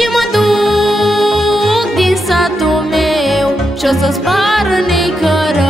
Și mă duc din satul meu Și-o să-ți pară nică rău,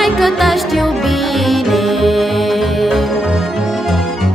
de maică ta știu bine.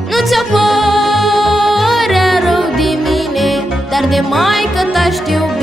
Nu ți-o părea rău de mine Dar de maică ta știu bine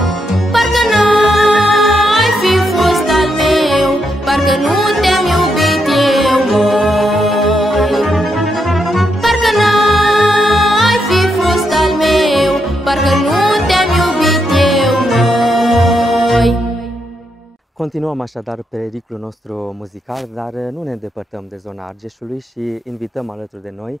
Continuăm așadar periclul nostru muzical, dar nu ne îndepărtăm de zona Argeșului și invităm alături de noi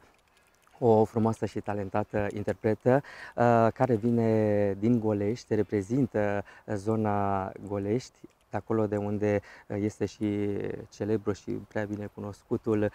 o frumoasă și talentată interpretă uh, care vine din Golești, reprezintă zona Golești, de acolo de unde uh, este și celebru și prea bine cunoscutul uh,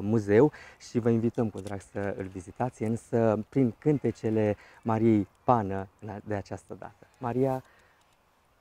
muzeu și vă invităm cu drag să îl vizitați, însă prin cântecele Mariei Pană de această dată. Maria,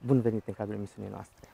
bun venit în cadrul emisiunii noastre!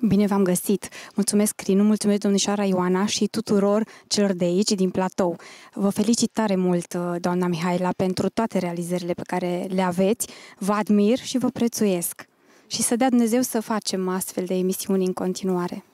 Bine v-am găsit! Mulțumesc, Crinu, mulțumesc domnișoara Ioana și tuturor celor de aici, din platou. Vă felicit tare mult, uh, doamna Mihaela, pentru toate realizările pe care le aveți. Vă admir și vă prețuiesc. Și să dea Dumnezeu să facem astfel de emisiuni în continuare.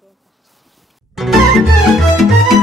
Soare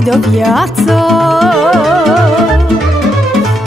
dragoste de-o viață.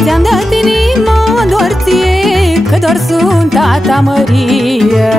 Ți-am dat inima doar ție Că doar sunt tata Mărie.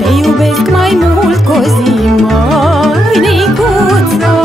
Te iubesc mai mult cu o zi, măi, Nicuță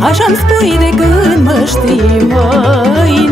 Așa-mi spui de când mă știi, măi,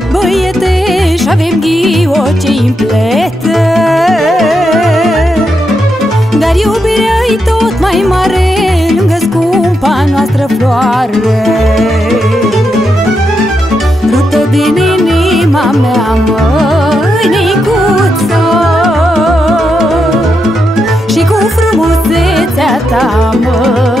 ta mă.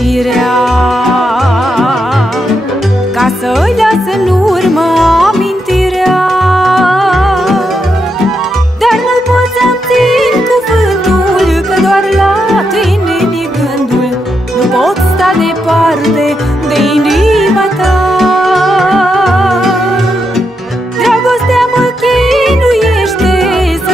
fericirea. Ca să îi las în urmă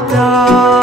ta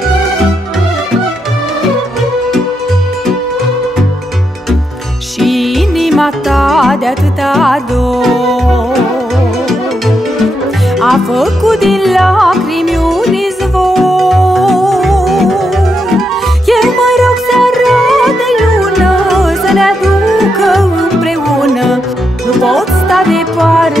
muncă împreună. Nu pot sta departe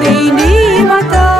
de inima ta.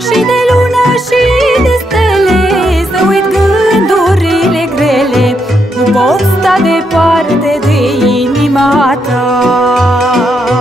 Și de lună și de stele Să uit gândurile grele. Nu pot sta departe de inima ta.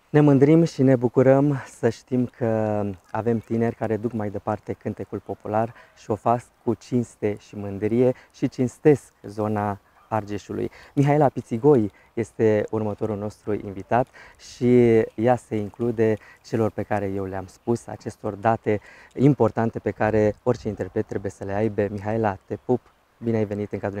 Ne mândrim și ne bucurăm să știm că avem tineri care duc mai departe cântecul popular și o fac cu cinste și mândrie și cinstesc zona Argeșului. Mihaela Pițigoi este următorul nostru invitat și ea se include celor pe care eu le-am spus, acestor date importante pe care orice interpret trebuie să le aibă. Mihaela, te pup, bine ai venit în cadrul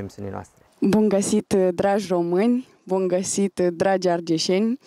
emisiunii noastre. Bun găsit, dragi români, bun găsit, dragi argeșeni.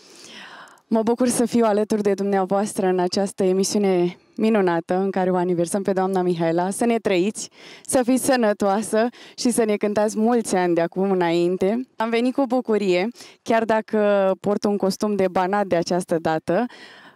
Mă bucur să fiu alături de dumneavoastră în această emisiune minunată în care o aniversăm pe doamna Mihaela, să ne trăiți, să fiți sănătoasă și să ne cântați mulți ani de acum înainte. Am venit cu bucurie, chiar dacă port un costum de banat de această dată.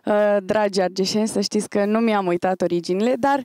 Uh, dragi argeșeni, să știți că nu mi-am uitat originile, dar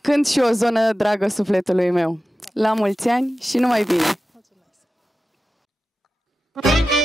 cânt și o zonă dragă sufletului meu. La mulți ani și numai bine! Mulțumesc!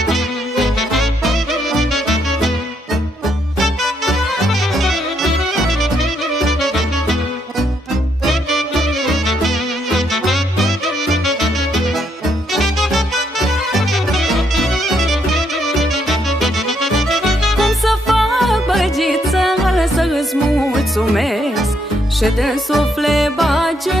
Și de suflet bage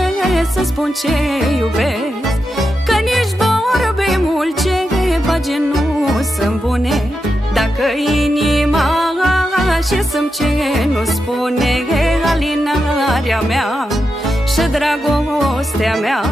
să spun ce iubesc. Că nici vorbe mult ce bage nu sunt bune. Dacă inima și sunt ce nu spune Alinarea mea și dragostea mea.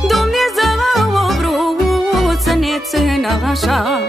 Dumnezeu o vrut să ne țină așa.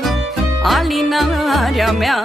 Alinarea mea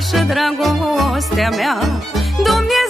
și dragostea mea. Dumnezeu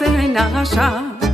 să ne țină așa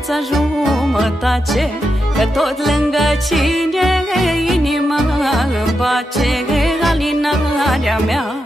viața jumătace Că tot lângă cine inima îmi pace Alinarea mea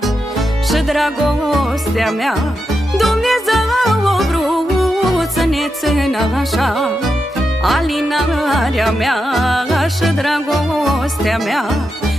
și dragostea mea. Dumnezeu o vrut să ne țină așa Alinarea mea și dragostea mea.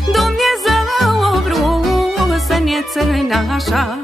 Dumnezeu o vrut să ne țină așa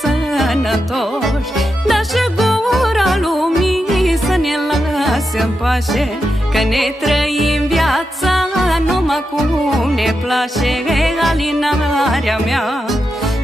sănătoși Dar și gura lumii să ne lasă în pace Că ne trăim viața numai cum ne place. Alinarea mea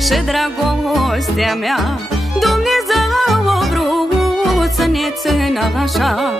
și dragostea mea Dumnezeu o vrut să ne țină așa.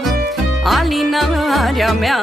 Alinarea mea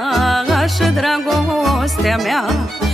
și dragostea mea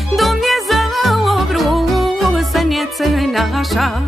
Dumnezeu o vrut să ne țină așa.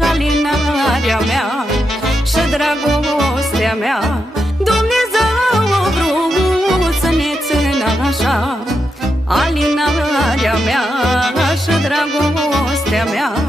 Alinarea mea Și dragostea mea Dumnezeu o vrut să ne țină așa. Alinarea mea și dragostea mea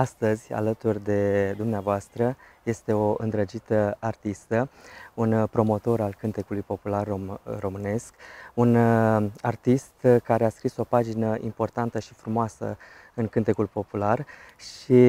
Astăzi, alături de dumneavoastră, este o îndrăgită artistă, un promotor al cântecului popular rom- românesc, un uh, artist care a scris o pagină importantă și frumoasă în cântecul popular și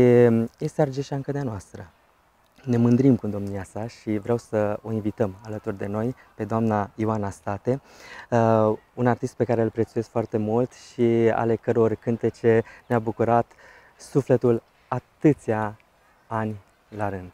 este argeșeancă de-a noastră. Ne mândrim cu domnia sa și vreau să o invităm alături de noi pe doamna Ioana State, uh, un artist pe care îl prețuiesc foarte mult și ale căror cântece ne-a bucurat sufletul atâția ani la rând.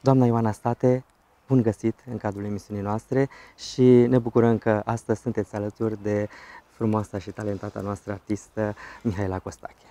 Doamna Ioana State, bun găsit în cadrul emisiunii noastre și ne bucurăm că astăzi sunteți alături de frumoasa și talentata noastră artistă Mihaela Costache.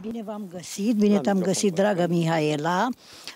Bine v-am găsit, bine te-am găsit, dragă Mihaela.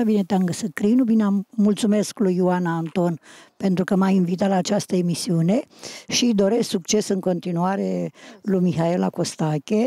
Bine te-am găsit, Crinu, bine am mulțumesc lui Ioana Anton pentru că m-a invitat la această emisiune și îi doresc succes în continuare lui Mihaela Costache,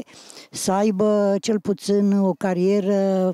să aibă cel puțin o carieră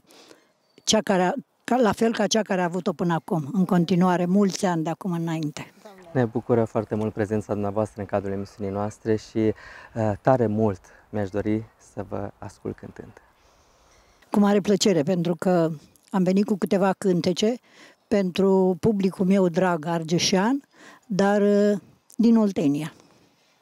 cea care, la fel ca cea care a avut-o până acum, în continuare, mulți ani de acum înainte. Ne bucură foarte mult prezența dumneavoastră în cadrul emisiunii noastre și uh, tare mult mi-aș dori să vă ascult cântând. Cu mare plăcere, pentru că am venit cu câteva cântece pentru publicul meu drag argeșean, dar uh, din Oltenia.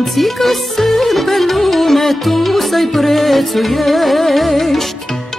Părinții că sunt pe lume, tu să-i prețuiești.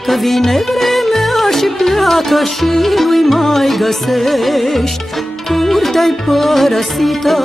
Că vine vremea și pleacă și nu-i mai găsești. Curtea-i părăsită,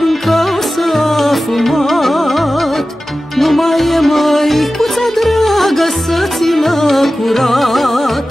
în casă afumat Nu mai e măicuța dragă să țină curat.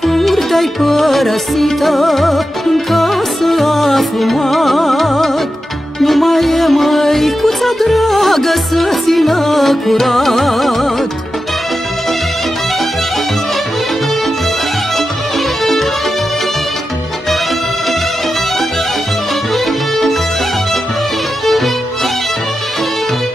Curtea-i părăsită, curat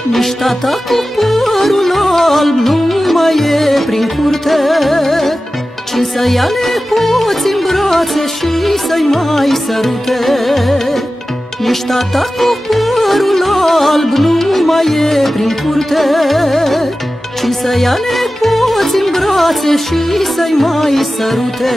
Nici tata cu părul alb nu mai e prin curte Ci să ia nepoți în brațe și să-i mai sărute. Nici tata cu părul alb nu mai e prin curte Ci să ia nepoți în brațe și să-i mai sărute.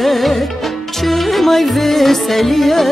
Ce mai veselie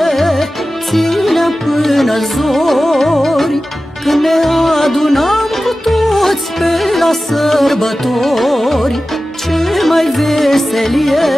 ține până zori când ne adunam cu toți pe la sărbători. Ce mai veselie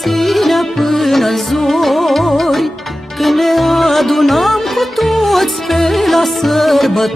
ținea până zori Când ne adunam cu toți pe la sărbători.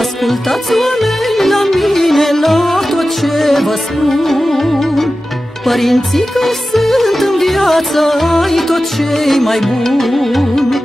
Ascultați oameni la mine, la tot ce vă spun. Părinții că sunt în viață, ai tot ce mai bun.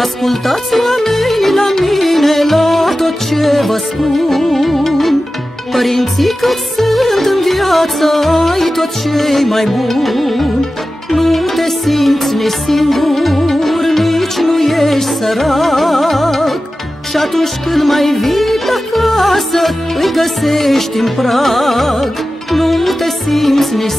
Ascultați oameni la mine, la tot ce vă spun. Părinții că sunt în viață, ai tot ce mai bun. Nu te simți nesingur, nici nu ești sărac. Și atunci când mai vii acasă Îi găsești în prag. Nu te simți nici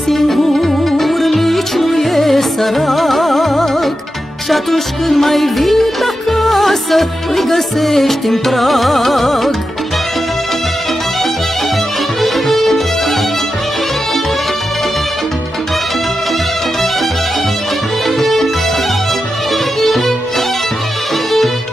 singur Nici nu e sărac. Și atunci când mai vii acasă Îi găsești în prag.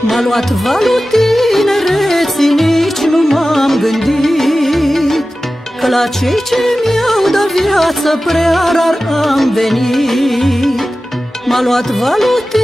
M-a luat valul tinereții, nici nu m-am gândit Că la cei ce mi-au dat viață prea rar am venit. M-a luat valul tinereții,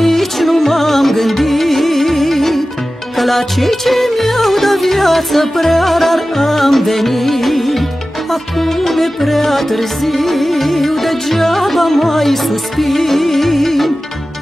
nici nu m-am gândit Că la cei ce mi-au dat viață prea rar am venit. Acum e prea târziu, degeaba mai suspin.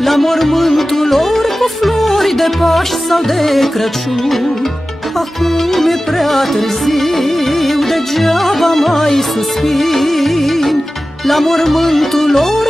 La mormântul lor cu flori de Paști sau de Crăciun Acum e prea târziu, degeaba mai suspin. La mormântul lor cu flori de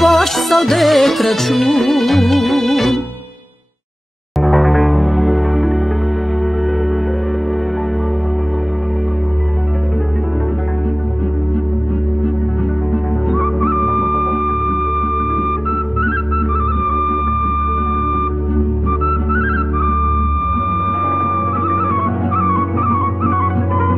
Paști sau de Crăciun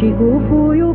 she go for you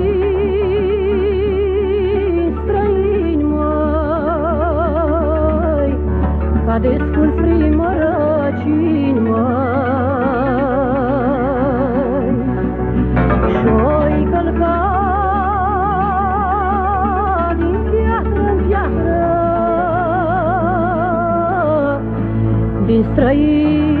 trăi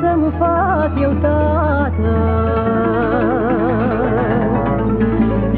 Să-mi fac eu tată.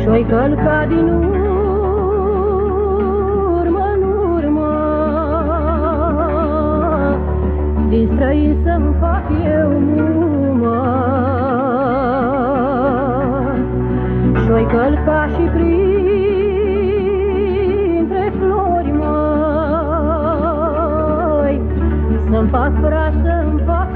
Și-o-i călca din urmă